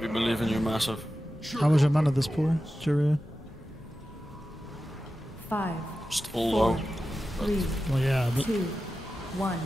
We believe in you, massive. How much mana this pool, Jiria? Five, Still Four. low. three, Well, yeah, but two, one.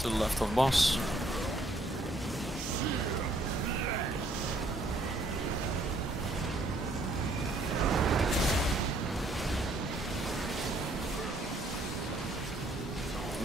To the left of boss.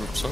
Hope so.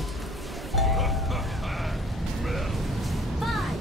Five,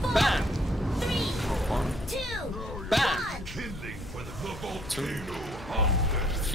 four, Bam! three, One, two, Bam! two.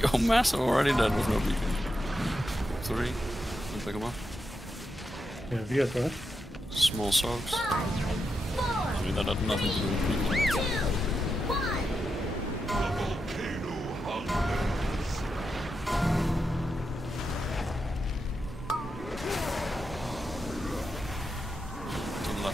Yo, massive already dead with no beacon. Three. Don't pick him up. Yeah, you got that? Small soaks. Five, four, I mean, that had nothing to do with beacon.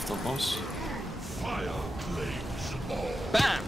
The left of boss. Bam!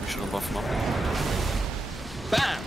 We should have buffed him up. Bam!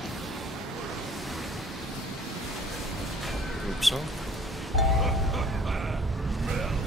Hope so.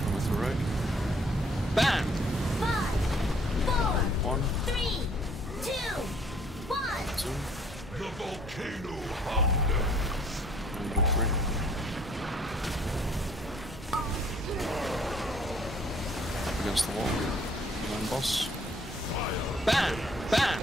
Coming through right. Bam! Five, four, One, three, two, one. two. And go three. Up against the wall. Behind boss. Bam! Bam!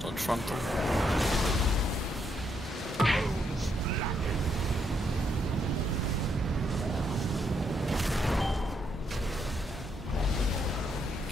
Dodge frontal.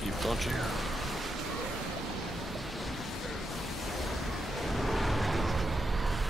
Keep dodging.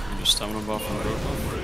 You just stamina buff and growth buff.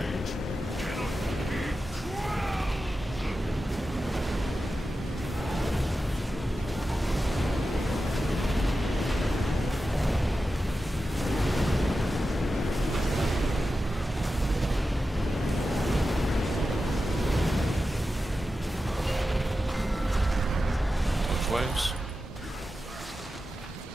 Dodge waves.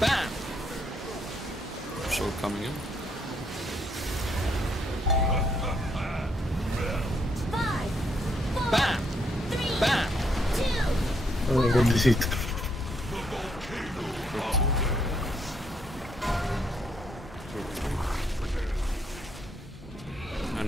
Bam! So coming in. Five, four, Bam! three, Bam! two, Oh, good to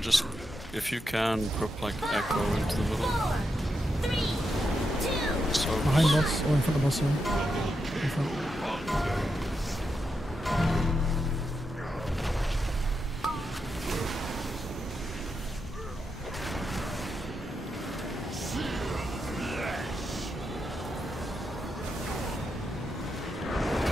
Just, if you can, group like Echo into the middle. four, three, two, So behind boss or in front of boss, sorry. In front.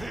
To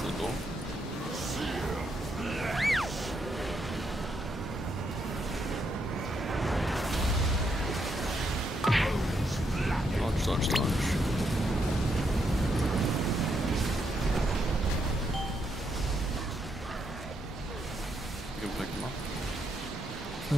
the door.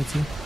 30. With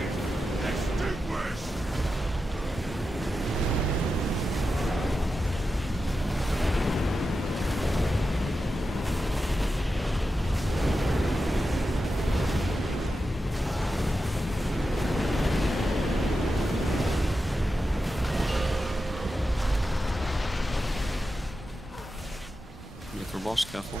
boss, careful.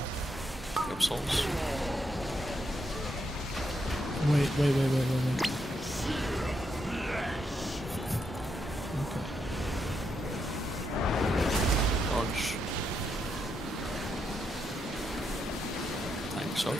Grab souls. Wait, wait, wait, wait, wait, wait. Okay. Dodge. Tank so.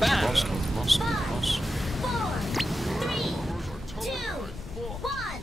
Bam! boss, go the boss, go the boss. Four, three, two, one.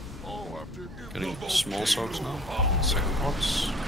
Getting small swords now. Second boss.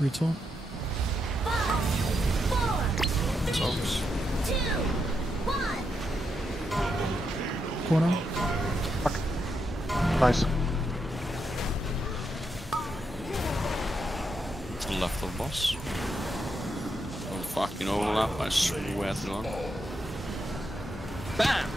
Retool. Five, four, three, Swords. two, Nice. To the left of the boss. Don't fucking overlap, I swear to God. BAM!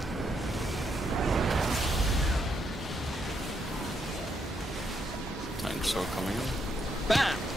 Tanks are coming in. BAM!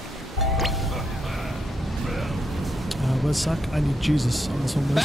Where's Sack? I need Jesus on this one, boys.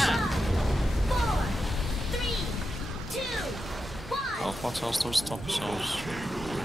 Four, three, two, one. Alpha tells those top cells.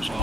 So,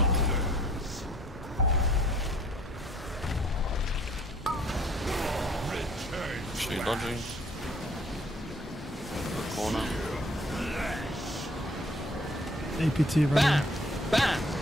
she dodging. Corner. APT right BAM! BAM! BAM!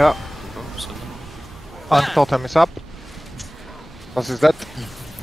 Ja, Oh, so then. Antipotem is up. Was is that?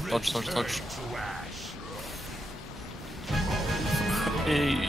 Dodge, dodge, dodge. Hey.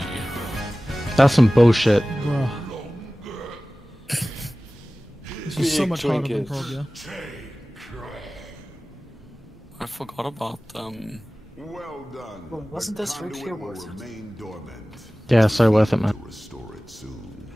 That's some bullshit. Bruh. This is so much harder than trinkets. Prog, yeah? I forgot about um Well done. wasn't this rich here worth it? Yeah, so worth it, man. Restore it soon.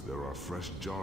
There are fresh jars.